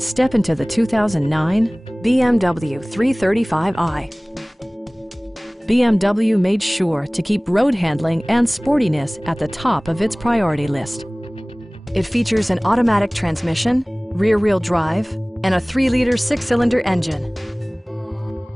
Step into the 2009 BMW 335i. BMW made sure to keep road handling and sportiness at the top of its priority list. It features an automatic transmission, rear-wheel drive, and a 3-liter six-cylinder engine.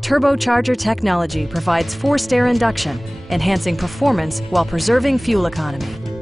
Turbocharger technology provides forced air induction, enhancing performance while preserving fuel economy.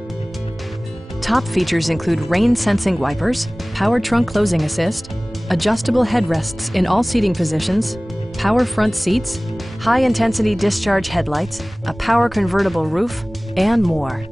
Top features include rain-sensing wipers, power trunk closing assist, adjustable headrests in all seating positions, power front seats, high-intensity discharge headlights, a power convertible roof, and more.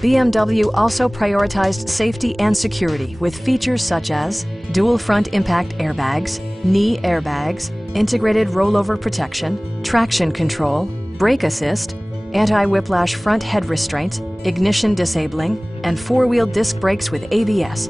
BMW also prioritized safety and security with features such as dual front impact airbags, knee airbags, integrated rollover protection, traction control, brake assist, anti-whiplash front head restraints, ignition disabling, and four-wheel disc brakes with ABS.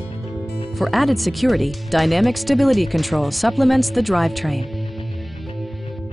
For added security, Dynamic Stability Control supplements the drivetrain.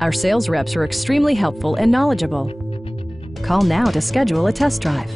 Our sales reps are extremely helpful and knowledgeable. Call now to schedule a test drive.